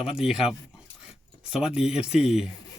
สวัสดีครับ สวัสดี FC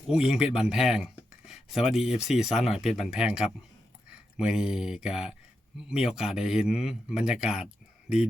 อุ้งอิงเพชรบันแพง สวัสดี FC สาวหน่อยเพชรบันแพงครับเมื่อนี้ก็มีโอกาสได้เห็นบรรยากาศ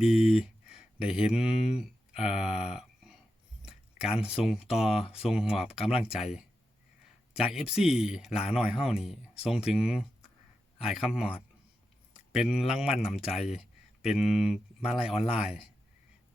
ดีๆ ได้เห็นการส่งต่อส่งหอบกำลังใจ จาก FC หลาหน่อยเฮานี่ส่งถึงอายคำหมอด เป็นรางวัลนำใจ เป็นมาลัยออนไลน์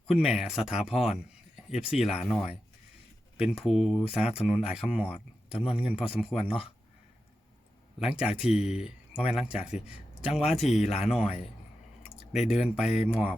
คุณแม่สถาพร FC หลาหน่อย เป็นผู้สนับสนุนอายคำหมอดจำนวนเงินพอสมควรเนาะหลังจากที่ว่าแม่นหลังจากสิ จังหวะที่หลาหน่อย ได้เดินไปมอบ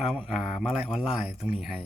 ลาอ่ามาลัยออนไลน์ตรงนี้ให้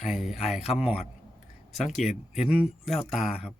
ให้อายคำหมอด สังเกตเห็นแววตาครับ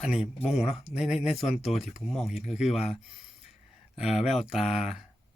อันนี้โมโหเนาะในในในส่วนตัวที่ผมมองเห็นก็คือว่าเอ่อแววตา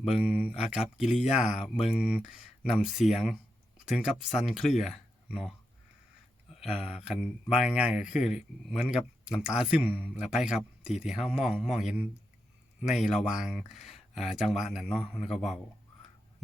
เบิงอากับกิริยา เบิงนำเสียง ถึงกับสั่นเครือเนาะเอ่อกันบ้างง่ายๆก็คือ เหมือนกับน้ำตาซึมแล้วไปครับ ที่ที่เฮามองมองเห็นในระวางอ่าจังหวะนั้นเนาะแล้วก็เว้า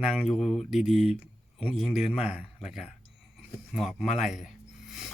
นั่งอยู่ดีๆ องค์อิงเดินมาแล้วก็หมอบมาไหล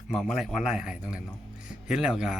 หมอบมาไหลออนไลน์ให้ตรงนั้นเนาะเห็นแล้วก็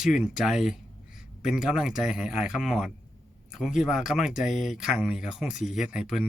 ชื่นใจเป็นกำลังใจให้อายคำหมอด ผมคิดว่ากำลังใจครั้งนี้ก็คงสีเฮ็ดให้เพิ่น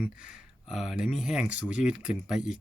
เอ่อได้มีแห้งสู่ชีวิตขึ้นไปอีก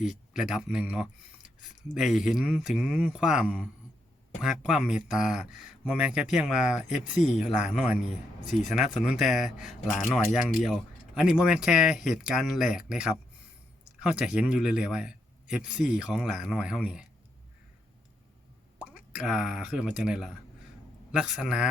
อีกระดับหนึ่งเนาะได้เห็นถึงความฮักความเมตตาบ่แม่นแค่เพียงว่า FC หลาน้อยนี่สิสนับสนุนแต่หลาน้อยอย่างเดียว อันนี้บ่แม่นแค่เหตุการณ์แรกนะครับเฮาจะเห็นอยู่เรื่อยๆว่า FC ของหลาน้อยเฮานี่อ่าคือมันจังไดล่ะ ลักษณะ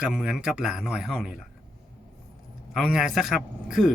ก็เหมือนกับหลาหน่อยเฮานี่แหละเอาง่ายซะครับคือ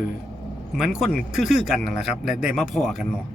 เหมือนคนคือๆกันนั่นแหละครับได้ได้มาพ่อกันเนาะ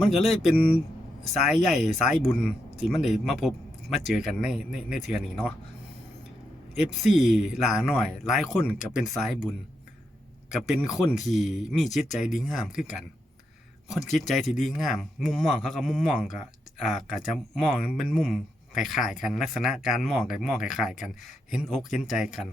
มันก็เลยเป็นสายใหญ่สายบุญที่มันได้มาพบมาเจอกันในในในเทือนี้เนาะ FC หลาหน่อย หลายคนก็เป็นสายบุญ ก็เป็นคนที่มีจิตใจดีงามคือกัน คนจิตใจที่ดีงาม มุมมองเขาก็มุมมองก็อ่าก็จะมองเป็นมุมคล้ายๆกันลักษณะการมองกับมองคล้ายๆกัน เห็นอกเห็นใจกัน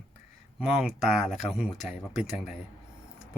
มองตาแล้วก็หูใจว่าเป็นจังได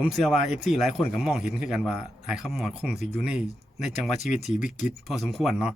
ผมเชื่อว่า FC หลายคนก็มองเห็นคือกันว่าไอ้คำมอดคงสิอยู่ในในจังหวะชีวิตที่วิกฤตพอสมควรเนาะ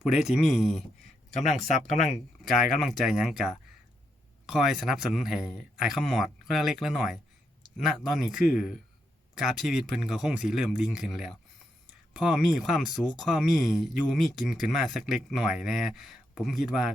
ผู้ใดที่มีกำลังทรัพย์กำลังกายกำลังใจยังก็คอยสนับสนุนให้ไอ้คำมอดก็เล็กละหน่อย ณ ตอนนี้คือกราฟชีวิตเพิ่นก็คงสิเริ่มดิ่งขึ้นแล้ว พ่อมีความสุขพ่อมีอยู่มีกินขึ้นมาสักเล็กหน่อยแน่ผมคิดว่า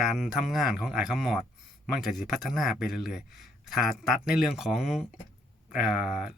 การทำงานของไอคำมอด มันก็สิพัฒนาไปเรื่อยๆ ถ้าตัดในเรื่องของ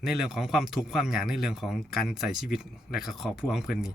ในเรื่องของความทุกข์ความอยากในเรื่องของการใส่ชีวิตและก็ครอบครัวของเพิ่นนี่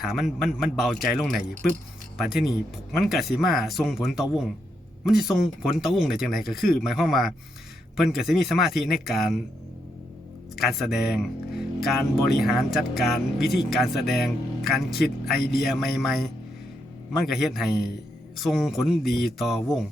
ถามมันมันมันเบาใจลงไหนปุ๊บปัจจุบันมันกสิมาส่งผลต่อวง มันสิส่งผลต่อวงได้จังไดก็คือ หมายความว่าเพิ่นกสิมีสมาธิในการการแสดง การบริหารจัดการวิธีการแสดง การคิดไอเดียใหม่ ๆ มันก็เฮ็ดให้ส่งผลดีต่อวง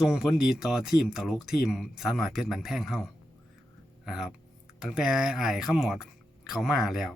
ส่งผลดีต่อทีมตลกทีมสาวน้อยเพชรบันแพงเฮานะครับ ตั้งแต่อ้ายขมอดเขามาแล้ว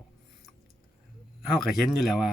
เฮาก็เห็นอยู่แล้วว่า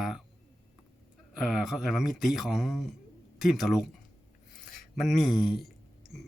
เออเขาเอ่ยว่ามิติของทีมตลก มันมี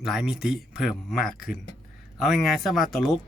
หลายมิติเพิ่มมากขึ้น เอาง่ายๆซะว่าตลก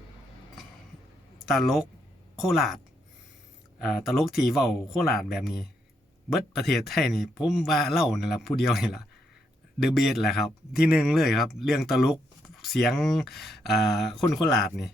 ตลกโคราชอ่าตลกที่เว้าโคราชแบบนี้ เบิดประเทศไทยนี่ผมว่าเล่านี่ล่ะผู้เดียวนี่ล่ะ เดอะเบสแหละครับ ที่หนึ่งเลยครับ เรื่องตลกเสียงอ่าคนโคราชนี่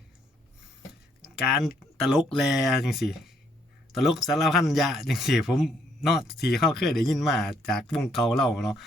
การตลกแลจังซี่ตลกสารพันยะจังซี่ ผมเนาะที่เข้าเคยได้ยินมาจากวงเก่าเล่าเนาะ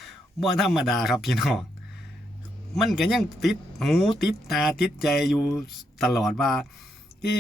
บ่ธรรมดาครับพี่น้องมันก็ยังติดหูติดตาติดใจอยู่ตลอดว่าเอ๊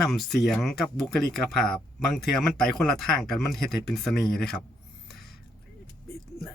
นำเสียงกับบุคลิกภาพ บางเทือมันไปคนละทางกันมันเฮ็ดให้เป็นเสน่ห์เลยครับ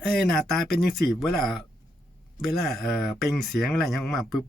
เอ้หน้าตาเป็นจังซี่เวลา เวลาเอ่อเปล่งเสียงเวลาหยังออกมาปุ๊บ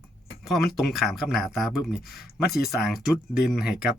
พอมันตรงขามกับหน้าตาปุ๊บนี่ มันสิสางจุดเด่นให้กับ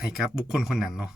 ให้กับบุคคลคนนั้นเนาะ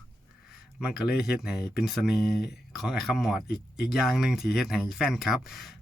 มันก็เลยเฮ็ดให้เป็นเสน่ห์ของไอ้คำหมอดอีกอีกอย่างหนึ่งที่เฮ็ดให้แฟนคลับ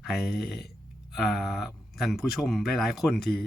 ให้อ่าท่านผู้ชมหลายๆคนที่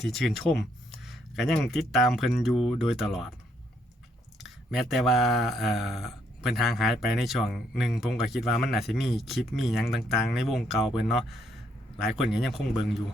ที่ชื่นชมก็ยังติดตามเพิ่นอยู่โดยตลอด แม้แต่ว่า เอ่อเพิ่นทางหายไปในช่วงหนึ่งผมก็คิดว่ามันอาจสิมีคลิปมีหยังต่าง ๆ ในวงเก่าเพิ่นเนาะหลายคนก็ยังคงเบิงอยู่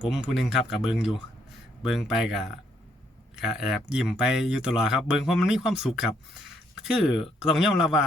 ผมผู้หนึงครับก็เบิงอยู่ เบิงไปก็ก็ก็แอบยิ้มไปอยู่ตลอดครับ เบิงเพราะมันมีความสุขครับ คือต้องยอมรับว่า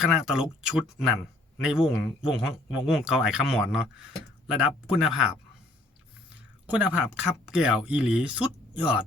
คณะตลกชุดนั่นในวงวงของวงวงเก่าไอ้คำหมอนเนาะระดับคุณภาพ คุณภาพครับแก้วอีหลีสุดยอด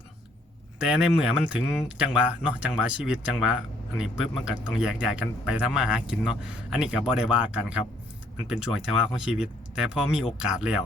แต่ในเมื่อมันถึงจังหวะเนาะจังหวะชีวิตจังหวะอันนี้ปุ๊บมันก็ต้องแยกย้ายกันไปทำมาหากินเนาะอันนี้ก็บ่ได้ว่ากันครับ มันเป็นช่วงจังหวะของชีวิต แต่พอมีโอกาสแล้ว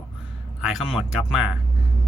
ไอ้คำหมอดกลับมา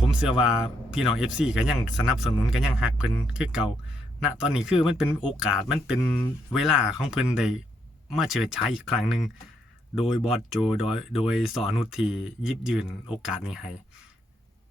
ผมเชื่อว่าพี่น้อง FC ก็ยังสนับสนุนก็ยังฮักเพิ่นคือเก่าณตอนนี้คือมันเป็นโอกาสมันเป็นเวลาของเพิ่นได้มาเชิดฉายอีกครั้งหนึ่งโดยบอสโจโดยโดยสอนุทียิบยืนโอกาสนี้ให้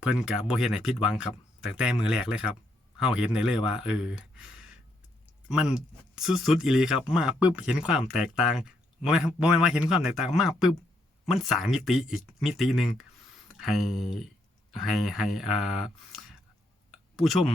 เพิ่นกับโบเฮ็ดให้ผิดวังครับตั้งแต่มือแรกเลยครับ เฮาเห็นได้เลยว่า เออ มันสุดๆอีลีครับ มาปุ๊บเห็นความแตกต่างบ่แม่นบ่แม่นว่าเห็นความแตกต่างมาปุ๊บมันสางมิติอีกมิติหนึ่งให้ให้ให้อ่าผู้ชม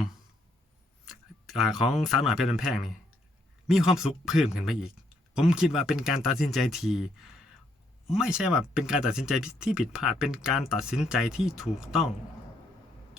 อ่าของสาวหน่อยเพชรบันแพงนี่มีความสุขเพิ่มขึ้นไปอีก ผมคิดว่าเป็นการตัดสินใจที ไม่ใช่ว่าเป็นการตัดสินใจที่ผิดพลาดเป็นการตัดสินใจที่ถูกต้อง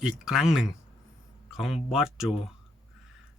อีกครั้งหนึ่ง ของบอสโจ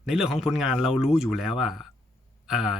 ในเรื่องของผลงานเรารู้อยู่แล้วว่าอ่า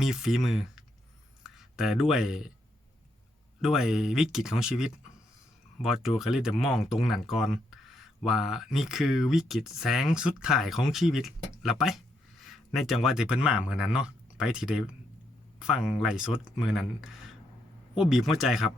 มีฝีมือ แต่ด้วยด้วยวิกฤตของชีวิต บอสโจก็เลยจะมองตรงหนั้นก่อน ว่านี่คือวิกฤตแสงสุดท้ายของชีวิตละไป ในจังหวะที่เพิ่นมาเมื่อนั้นเนาะไปที่ได้ฟังไหลสดมือนั้นโอ้บีบหัวใจครับ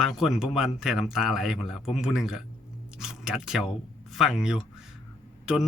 บางคนผมว่าแทน้ำตาไหลหมดแล้ว ผมผู้หนึงก็กัดเขียว ฟังอยู่ จน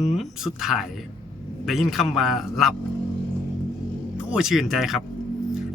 สุดท้ายได้ยินคำว่าหลับโอ้ชื่นใจครับ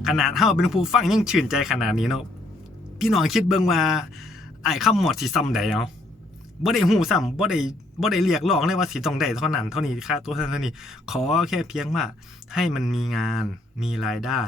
ขนาดเฮาเป็นผู้ฟังยังชื่นใจขนาดนี้เนาะพี่น้องคิดเบิ่งว่าไอ้คำหมดสิซ้ำใดเอาะบ่ได้หูซ้ำบ่ได้บ่ได้เรียกร้องเลยว่าสิต้องได้เท่านั้นเท่านี้ค่าตัวเท่านี้ขอแค่เพียงว่าให้มันมีงานมีรายได้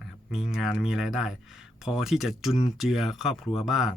นะครับมีงานมีรายได้ พอที่จะจุนเจือครอบครัวบ้าง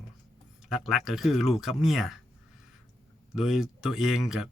หลักๆก็คือลูกกับเมีย โดยตัวเองกับ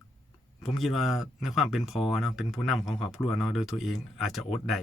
ผมคิดว่าในความเป็นพอเนาะเป็นผู้นำของครอบครัวเนาะโดยตัวเองอาจจะอดได้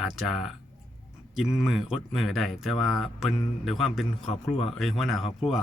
อาจจะกินมืออดมือได้แต่ว่าเป็นโดยความเป็นครอบครัวเอ้ยหัวหน้าครอบครัว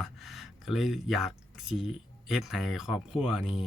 ก็เลยอยากสีเอสให้ครอบครัวนี่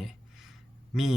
มี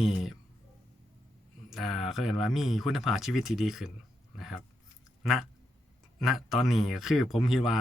อ่าเขาเรียกว่ามีคุณภาพชีวิตที่ดีขึ้นนะครับณณตอนนี้คือผมคิดว่า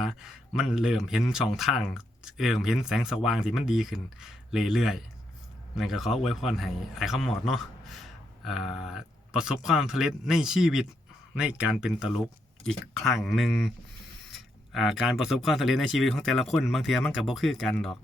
มันเริ่มเห็นช่องทางเริ่มเห็นแสงสว่างที่มันดีขึ้น เรื่อยๆนั่นก็ขออวยพรให้ไอ้คำหมอดเนาะประสบความสำเร็จในชีวิตในการเป็นตลกอีกครั้งหนึ่งการประสบความสำเร็จในชีวิตของแต่ละคนบางทีมันก็บ่คือกันดอก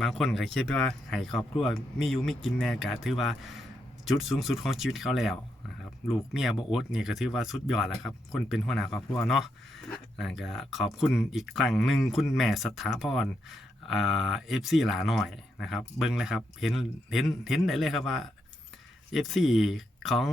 บางคนก็คิดว่าให้ครอบครัวมีอยู่มีกินแน่ก็ถือว่าจุดสูงสุดของชีวิตเขาแล้วนะครับลูกเมียบ่อดนี่ก็ถือว่าสุดยอดแล้วครับ คนเป็นหัวหน้าครอบครัวเนาะนั่นก็ขอบคุณอีกครั้งหนึ่งคุณแม่สถาพรเอ่า FC หลาหน่อยนะครับ เบิ่งเลยครับ เห็นเห็นเห็นได้เลยครับว่า FC ของ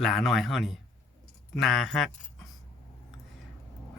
หลาหน่อยเฮานี่นาฮัก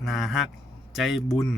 นาฮัก ใจบุญ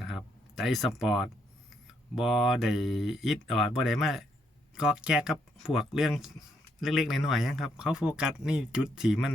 นะครับ ใจสปอร์ตบอได้อิดออดบอได้มาก็แก้กับพวกเรื่องเล็กๆน้อยๆยังครับ เขาโฟกัสนี่จุดที่มัน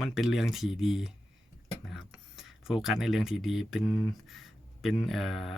มันเป็นเรื่องที่ดีนะครับ โฟกัสในเรื่องที่ดีเป็นเป็นเอ่อ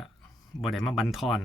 บอได้มาบันทอน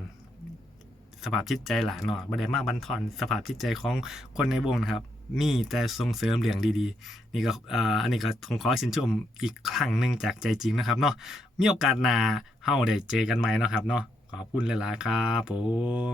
สภาพจิตใจหลานเนาะบอได้มาบันทอน สภาพจิตใจของคนในวงนะครับ มีแต่ส่งเสริมเรื่องดีๆ นี่ก็อ่อันนี้ก็ผมขอชื่นชมอีกครั้งหนึ่งจากใจจริงนะครับเนาะมีโอกาสหน้าเฮาได้เจอกันใหม่เนาะครับเนาะขอบคุณหลายๆครับผ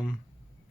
ม